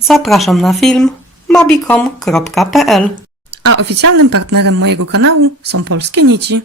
Zapraszam na film mabicom.pl A oficjalnym partnerem mojego kanału są Polskie Nici.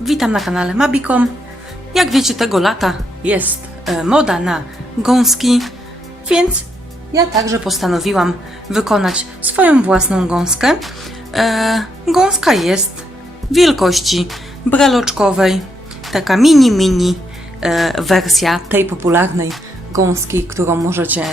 Witam na kanale Mabicom. Jak wiecie, tego lata jest e, moda na gąski, więc ja także postanowiłam wykonać swoją własną gąskę. E, gąska jest wielkości breloczkowej, taka mini, mini e, wersja tej popularnej gąski, którą możecie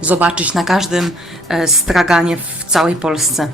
zobaczyć na każdym e, straganie w całej Polsce.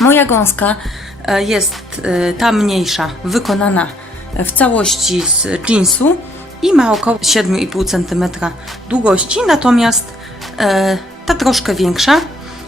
Moja gąska e, jest e, ta mniejsza, wykonana w całości z jeansu i ma około 7,5 cm długości, natomiast ta troszkę większa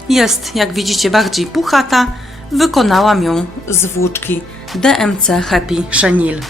jest, jak widzicie, bardziej puchata. Wykonałam ją z włóczki DMC Happy Chenille,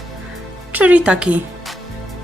czyli takiej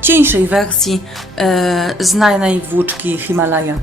cieńszej wersji e, znanej włóczki Himalaya.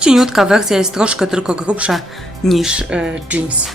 Cieniutka wersja jest troszkę tylko grubsza niż e, jeans.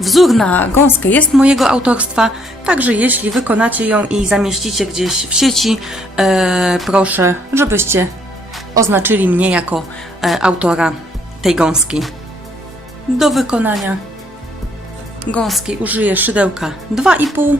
Wzór na gąskę jest mojego autorstwa, także jeśli wykonacie ją i zamieścicie gdzieś w sieci, e, proszę, żebyście oznaczyli mnie jako e, autora tej gąski. Do wykonania gąski użyję szydełka 2,5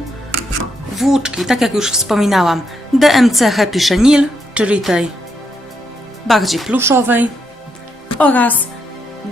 włóczki, tak jak już wspominałam, DMC Happy Chenille, czyli tej bardziej pluszowej oraz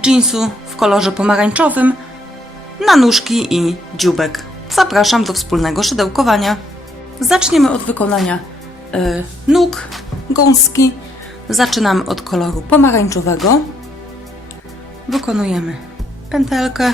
jeansu w kolorze pomarańczowym na nóżki i dziubek. Zapraszam do wspólnego szydełkowania. Zaczniemy od wykonania y, nóg gąski. Zaczynamy od koloru pomarańczowego. Wykonujemy pętelkę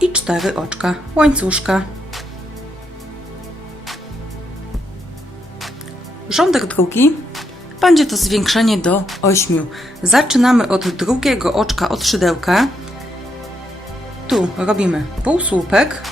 i cztery oczka łańcuszka. Rządek drugi będzie to zwiększenie do 8. Zaczynamy od drugiego oczka od szydełka. Tu robimy półsłupek,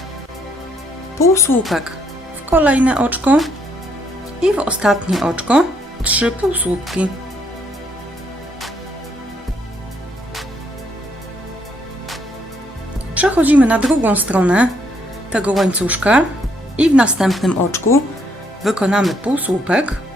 półsłupek w kolejne oczko i w ostatnie oczko trzy półsłupki. Przechodzimy na drugą stronę tego łańcuszka i w następnym oczku wykonamy półsłupek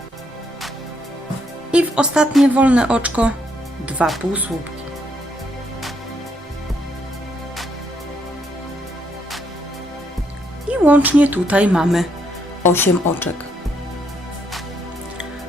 i w ostatnie wolne oczko dwa półsłupki. I łącznie tutaj mamy 8 oczek.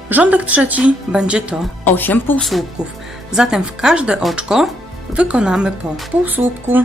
Rządek trzeci będzie to 8 półsłupków. Zatem w każde oczko wykonamy po półsłupku.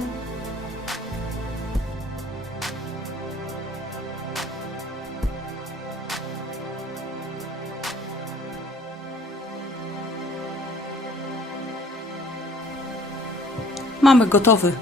Mamy gotowy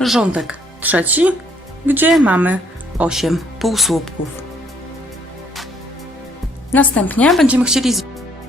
rządek trzeci, gdzie mamy 8 półsłupków. Następnie będziemy chcieli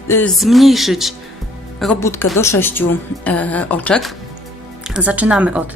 y, zmniejszyć robótkę do 6 e, oczek. Zaczynamy od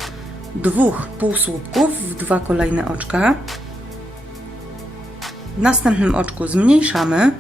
dwóch półsłupków w dwa kolejne oczka. W następnym oczku zmniejszamy.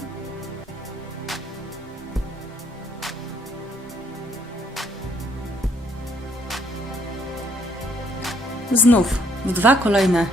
Znów w dwa kolejne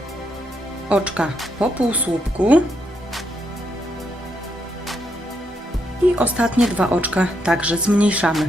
oczka po półsłupku. I ostatnie dwa oczka także zmniejszamy.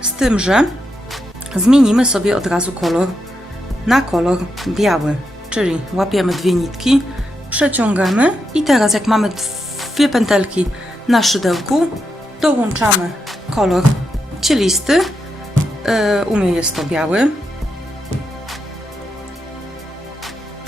Z tym, że zmienimy sobie od razu kolor na kolor biały. Czyli łapiemy dwie nitki, przeciągamy i teraz jak mamy dwie pętelki na szydełku, dołączamy kolor cielisty. Yy, u mnie jest to biały.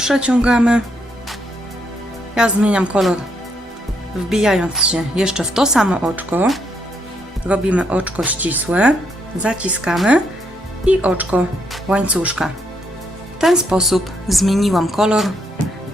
Przeciągamy. Ja zmieniam kolor wbijając się jeszcze w to samo oczko. Robimy oczko ścisłe, zaciskamy i oczko łańcuszka. W ten sposób zmieniłam kolor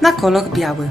na kolor biały.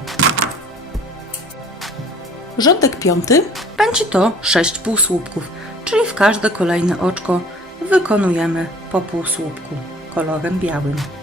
Rządek piąty będzie to 6 półsłupków, czyli w każde kolejne oczko wykonujemy po półsłupku kolorem białym.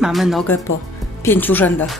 Mamy nogę po pięciu rzędach.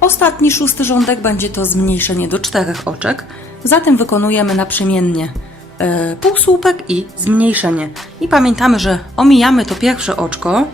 Ostatni szósty rządek będzie to zmniejszenie do czterech oczek, zatem wykonujemy naprzemiennie e, półsłupek i zmniejszenie. I pamiętamy, że omijamy to pierwsze oczko,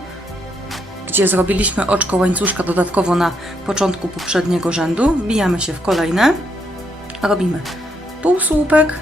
gdzie zrobiliśmy oczko łańcuszka dodatkowo na początku poprzedniego rzędu. Wbijamy się w kolejne. Robimy półsłupek.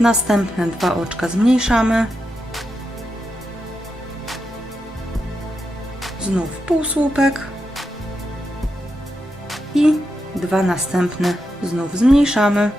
Następne dwa oczka zmniejszamy. Znów półsłupek. I dwa następne znów zmniejszamy.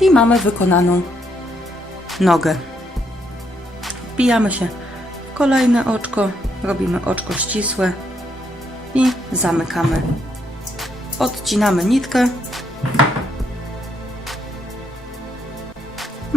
I mamy wykonaną nogę. Wbijamy się w kolejne oczko, robimy oczko ścisłe i zamykamy. Odcinamy nitkę.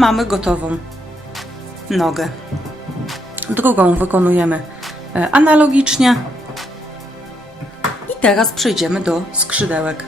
Mamy gotową nogę. Drugą wykonujemy e, analogicznie. I teraz przejdziemy do skrzydełek.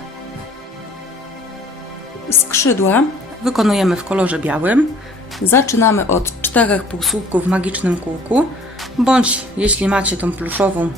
Skrzydła wykonujemy w kolorze białym. Zaczynamy od czterech półsłupków w magicznym kółku, bądź jeśli macie tą pluszową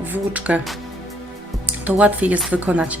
włóczkę, to łatwiej jest wykonać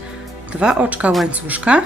dwa oczka łańcuszka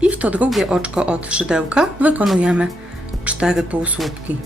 i w to drugie oczko od szydełka wykonujemy cztery półsłupki.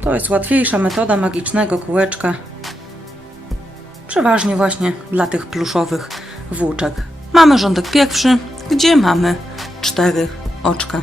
To jest łatwiejsza metoda magicznego kółeczka, przeważnie właśnie dla tych pluszowych włóczek. Mamy rządek pierwszy, gdzie mamy cztery oczka.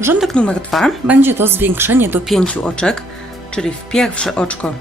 Rządek numer dwa będzie to zwiększenie do pięciu oczek, czyli w pierwsze oczko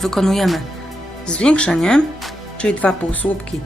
wykonujemy zwiększenie, czyli dwa półsłupki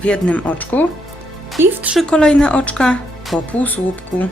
w jednym oczku i w trzy kolejne oczka po półsłupku.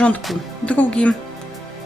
Rządku drugim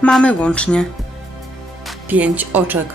mamy łącznie pięć oczek.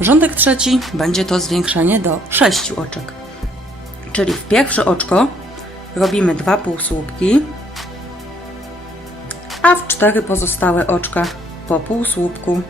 Rządek trzeci będzie to zwiększenie do 6 oczek. Czyli w pierwsze oczko robimy dwa półsłupki, a w cztery pozostałe oczka po półsłupku.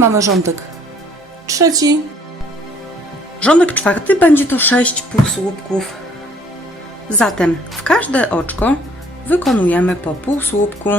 Mamy rządek trzeci. Rządek czwarty będzie to 6 półsłupków Zatem w każde oczko wykonujemy po półsłupku.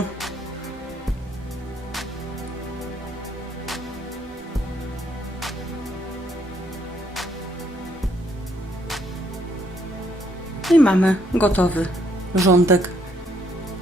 I mamy gotowy rządek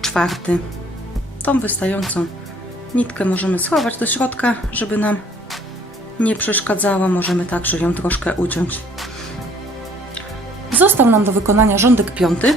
czwarty. Tą wystającą nitkę możemy schować do środka, żeby nam nie przeszkadzała. Możemy także ją troszkę uciąć. Został nam do wykonania rządek piąty,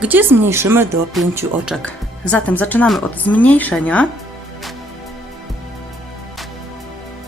gdzie zmniejszymy do pięciu oczek. Zatem zaczynamy od zmniejszenia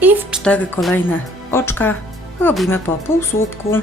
i w cztery kolejne oczka robimy po półsłupku.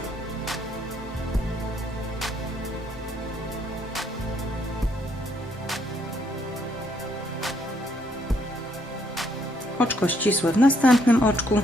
Oczko ścisłe w następnym oczku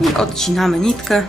i odcinamy nitkę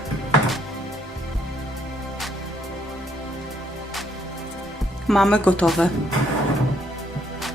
mamy gotowe.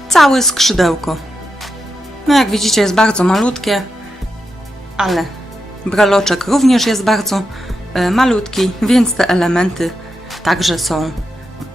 Całe skrzydełko. No jak widzicie jest bardzo malutkie, ale braloczek również jest bardzo e, malutki, więc te elementy także są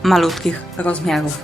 malutkich rozmiarów.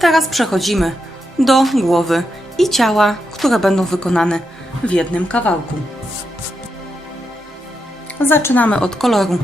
Teraz przechodzimy do głowy i ciała, które będą wykonane w jednym kawałku. Zaczynamy od koloru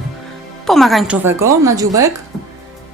pomarańczowego na dziubek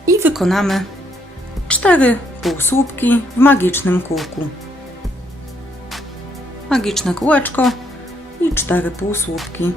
i wykonamy cztery półsłupki w magicznym kółku. Magiczne kółeczko i cztery półsłupki.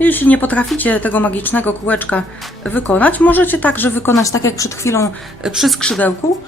Jeśli nie potraficie tego magicznego kółeczka wykonać, możecie także wykonać tak jak przed chwilą e, przy skrzydełku,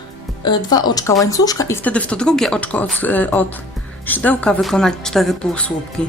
e, dwa oczka łańcuszka i wtedy w to drugie oczko od, e, od szydełka wykonać cztery półsłupki.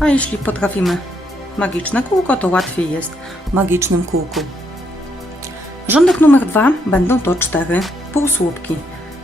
A jeśli potrafimy magiczne kółko, to łatwiej jest w magicznym kółku. Rządek numer dwa będą to cztery półsłupki,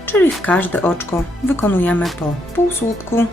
czyli w każde oczko wykonujemy po półsłupku.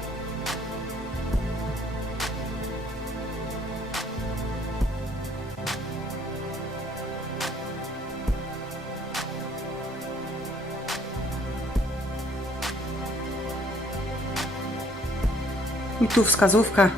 Tu wskazówka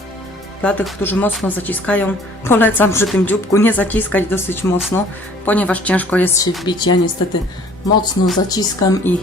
Dla tych, którzy mocno zaciskają, polecam przy tym dzióbku nie zaciskać dosyć mocno, ponieważ ciężko jest się wbić. Ja niestety mocno zaciskam i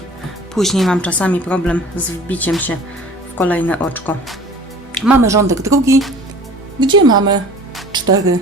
później mam czasami problem z wbiciem się w kolejne oczko. Mamy rządek drugi, gdzie mamy cztery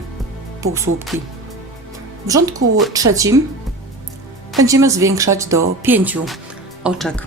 półsłupki. W rządku trzecim będziemy zwiększać do pięciu oczek.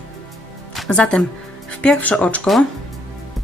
Zatem w pierwsze oczko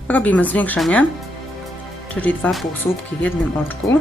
robimy zwiększenie, czyli dwa półsłupki w jednym oczku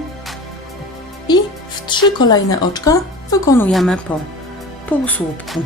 i w trzy kolejne oczka wykonujemy po półsłupku.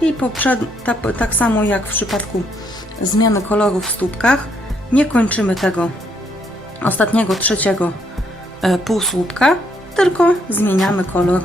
I poprzed, ta, tak samo jak w przypadku zmiany koloru w stópkach, nie kończymy tego ostatniego, trzeciego e, półsłupka, tylko zmieniamy kolor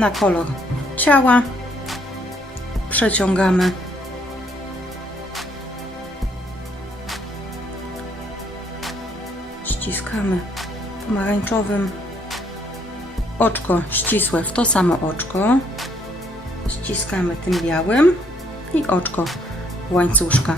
na kolor ciała. Przeciągamy. Ściskamy pomarańczowym. Oczko ścisłe w to samo oczko. Ściskamy tym białym i oczko łańcuszka.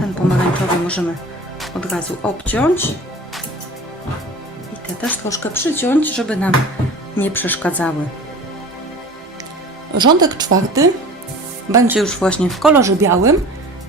Ten pomarańczowy możemy od razu obciąć i te też troszkę przyciąć, żeby nam nie przeszkadzały. Rządek czwarty będzie już właśnie w kolorze białym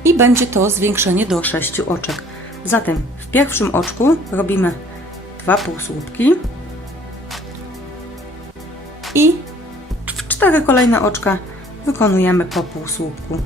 i będzie to zwiększenie do 6 oczek. Zatem w pierwszym oczku robimy dwa półsłupki i w cztery kolejne oczka wykonujemy po półsłupku.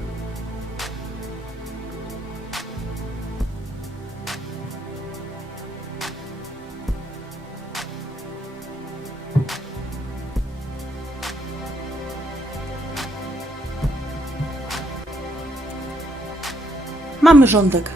Mamy rządek.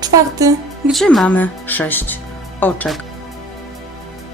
Czwarty, gdzie mamy? 6 oczek.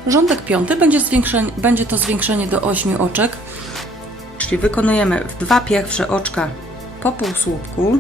Rządek piąty będzie, zwiększenie, będzie to zwiększenie do 8 oczek, czyli wykonujemy w dwa pierwsze oczka po półsłupku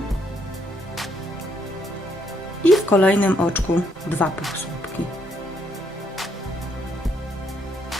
i w kolejnym oczku dwa półsłupki.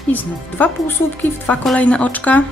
I znów dwa półsłupki w dwa kolejne oczka.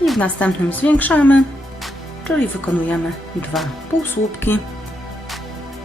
I w następnym zwiększamy czyli wykonujemy dwa półsłupki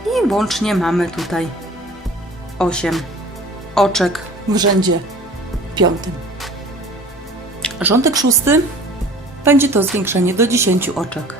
i łącznie mamy tutaj 8 oczek w rzędzie piątym. Rządek szósty będzie to zwiększenie do 10 oczek.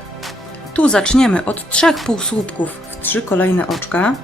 Tu zaczniemy od trzech półsłupków w trzy kolejne oczka.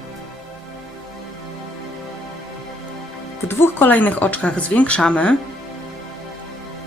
W dwóch kolejnych oczkach zwiększamy,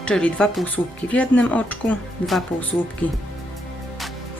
czyli dwa półsłupki w jednym oczku, dwa półsłupki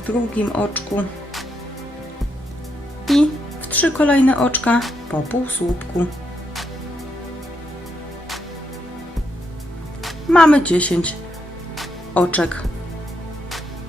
drugim oczku i w trzy kolejne oczka po półsłupku. Mamy 10 oczek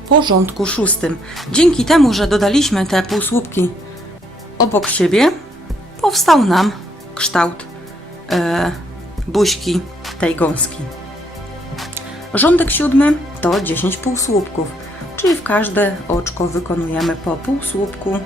po rządku szóstym. Dzięki temu, że dodaliśmy te półsłupki obok siebie, powstał nam kształt e, buźki tej gąski. Rządek siódmy to 10 półsłupków, czyli w każde oczko wykonujemy po półsłupku.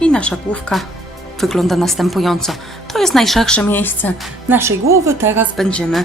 I nasza główka wygląda następująco. Jest najszersze miejsce naszej głowy, teraz będziemy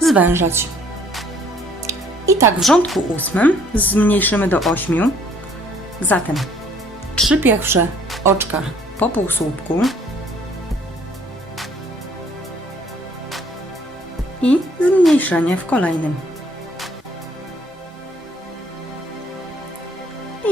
zwężać. I tak w rządku ósmym zmniejszymy do ośmiu. Zatem trzy pierwsze oczka po półsłupku i zmniejszenie w kolejnym.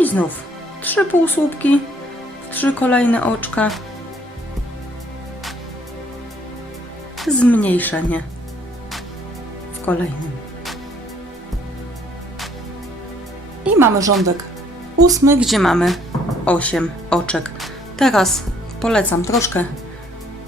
I znów trzy półsłupki trzy kolejne oczka. Zmniejszenie w kolejnym. I mamy rządek ósmy, gdzie mamy 8 oczek. Teraz polecam troszkę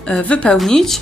e, wypełnić,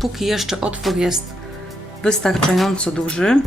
póki jeszcze otwór jest wystarczająco duży,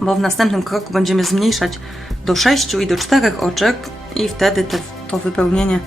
bo w następnym kroku będziemy zmniejszać do 6 i do 4 oczek i wtedy te, to wypełnienie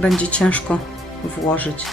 będzie ciężko włożyć.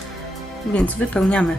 więc wypełniamy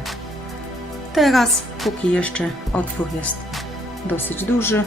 teraz, póki jeszcze otwór jest dosyć duży.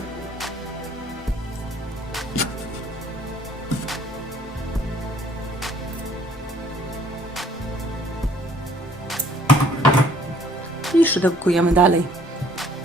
I szydełkujemy dalej.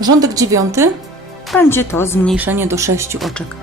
Rządek dziewiąty będzie to zmniejszenie do 6 oczek,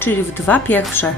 czyli w dwa pierwsze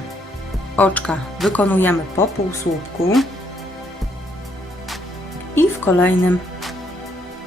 oczka wykonujemy po półsłupku i w kolejnym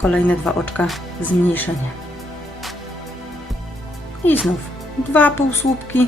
kolejne dwa oczka zmniejszenie. I znów dwa półsłupki,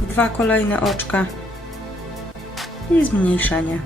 dwa kolejne oczka i zmniejszenie.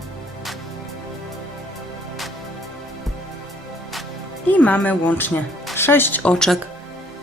I mamy łącznie 6 oczek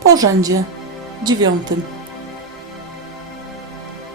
po rzędzie dziewiątym.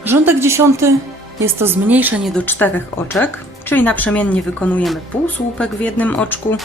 Rządek dziesiąty jest to zmniejszenie do czterech oczek, czyli naprzemiennie wykonujemy półsłupek w jednym oczku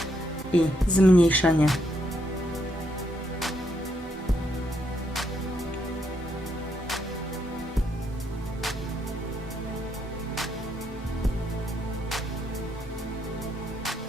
i zmniejszenie.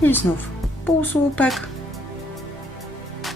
I znów półsłupek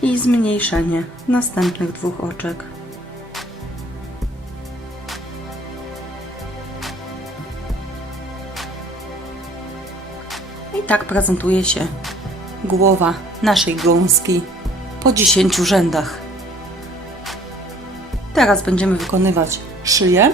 i zmniejszenie następnych dwóch oczek. I tak prezentuje się głowa naszej gąski po 10 rzędach. Teraz będziemy wykonywać szyję.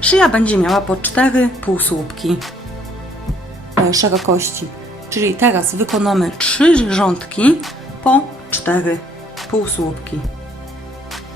Szyja będzie miała po 4 półsłupki szerokości, czyli teraz wykonamy 3 rządki po 4 półsłupki.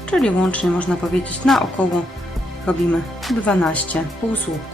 Czyli łącznie można powiedzieć na około robimy 12 półsłupków.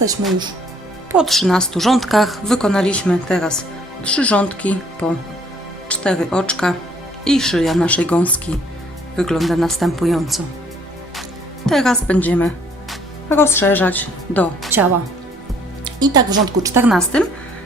Jesteśmy już po 13 rządkach. Wykonaliśmy teraz 3 rządki po 4 oczka i szyja naszej gąski wygląda następująco. Teraz będziemy rozszerzać do ciała. I tak w rządku 14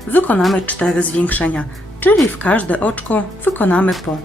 wykonamy 4 zwiększenia, czyli w każde oczko wykonamy po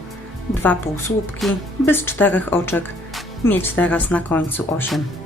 2 półsłupki, by z 4 oczek mieć teraz na końcu 8.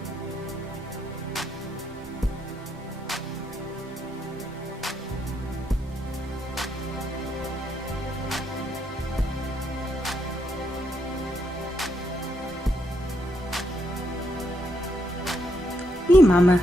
mamy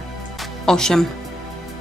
8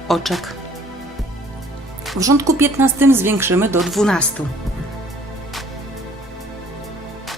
oczek. W rządku 15 zwiększymy do 12.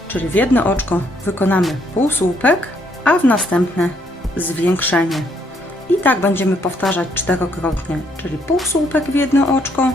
Czyli w jedno oczko wykonamy półsłupek, a w następne zwiększenie. I tak będziemy powtarzać czterokrotnie, czyli półsłupek w jedno oczko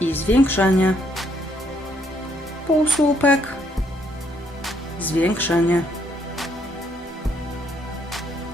i zwiększenie, półsłupek, zwiększenie.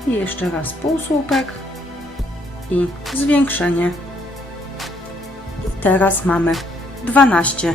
I jeszcze raz półsłupek i zwiększenie. I teraz mamy 12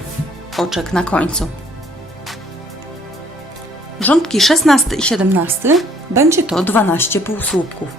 oczek na końcu. Rządki 16 i 17 będzie to 12 półsłupków,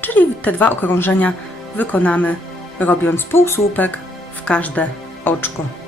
czyli te dwa okrążenia wykonamy robiąc półsłupek w każde oczko.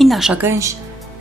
I nasza gęś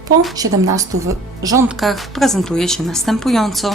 po 17 wy- rządkach prezentuje się następująco.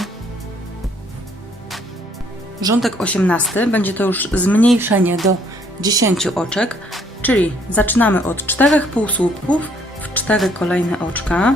Rządek 18 będzie to już zmniejszenie do 10 oczek, czyli zaczynamy od 4 półsłupków w 4 kolejne oczka.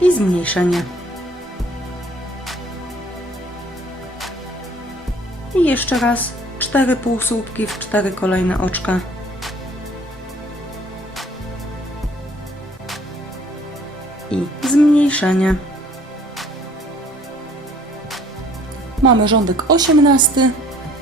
I zmniejszenie. I jeszcze raz 4 półsłupki w 4 kolejne oczka. I zmniejszenie. Mamy rządek 18,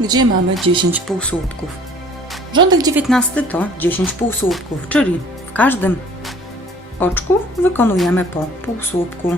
gdzie mamy 10 półsłupków. Rządek 19 to 10 półsłupków, czyli w każdym oczku wykonujemy po półsłupku.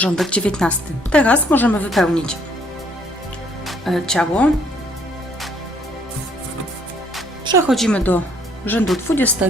Rządek 19. Teraz możemy wypełnić e, ciało. Przechodzimy do rzędu 20,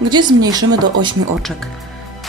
gdzie zmniejszymy do 8 oczek.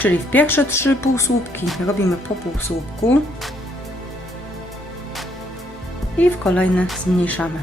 Czyli w pierwsze trzy półsłupki robimy po półsłupku i w kolejne zmniejszamy.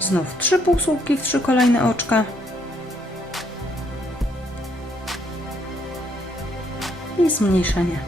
Znów trzy półsłupki w trzy kolejne oczka. I zmniejszenie.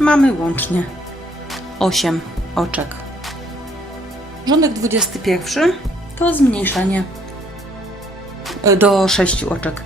Mamy łącznie 8 oczek. Rządek 21 to zmniejszenie e, do 6 oczek.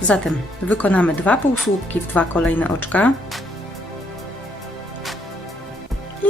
Zatem wykonamy dwa półsłupki w dwa kolejne oczka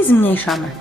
i zmniejszamy.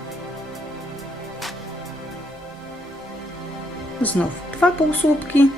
Znów dwa półsłupki,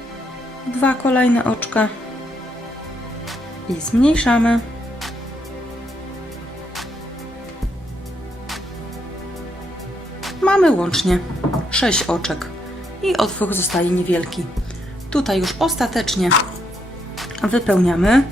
dwa kolejne oczka i zmniejszamy. Mamy łącznie 6 oczek i otwór zostaje niewielki. Tutaj już ostatecznie wypełniamy.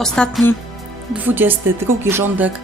Ostatni, 22 rządek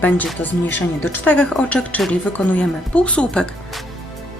będzie to zmniejszenie do czterech oczek, czyli wykonujemy półsłupek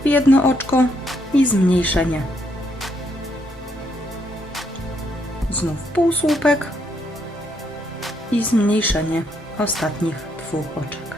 w jedno oczko i zmniejszenie. Znów półsłupek i zmniejszenie ostatnich dwóch oczek.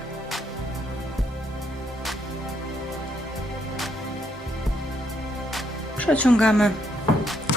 Przeciągamy,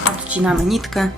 odcinamy nitkę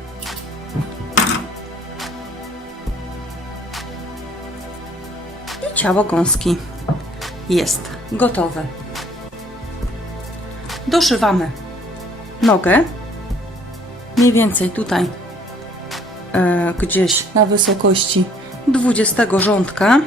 ciało gąski jest gotowe. Doszywamy nogę, mniej więcej tutaj e, gdzieś na wysokości 20 rządka.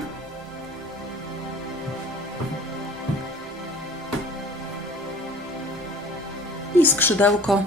I skrzydełko,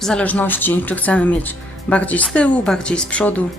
w zależności czy chcemy mieć bardziej z tyłu, bardziej z przodu.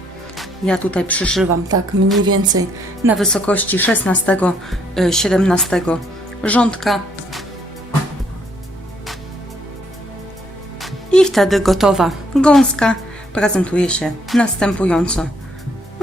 Ja tutaj przyszywam tak mniej więcej na wysokości 16-17 rządka. I wtedy gotowa gąska prezentuje się następująco.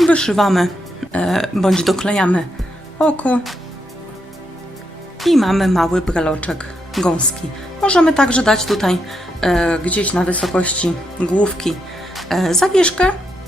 Wyszywamy e, bądź doklejamy oko i mamy mały breloczek gąski. Możemy także dać tutaj e, gdzieś na wysokości główki e, zawieszkę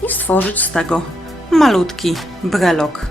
i stworzyć z tego malutki brelok.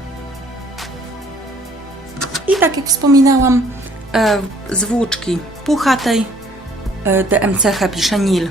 I tak jak wspominałam, e, z włóczki puchatej e, DMC Happy Chenil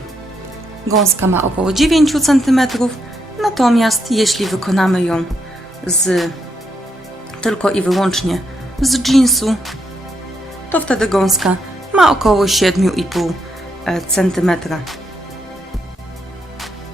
gąska ma około 9 cm, natomiast jeśli wykonamy ją z tylko i wyłącznie z jeansu, to wtedy gąska ma około 7,5 cm.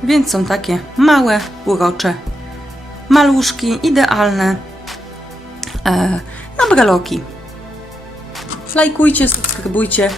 Więc są takie małe, urocze maluszki, idealne e, na breloki. Lajkujcie, subskrybujcie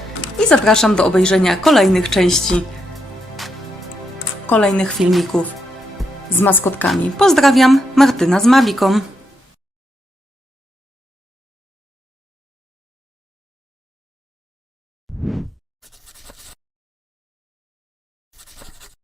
i zapraszam do obejrzenia kolejnych części, kolejnych filmików z maskotkami. Pozdrawiam, Martyna z Mabiką.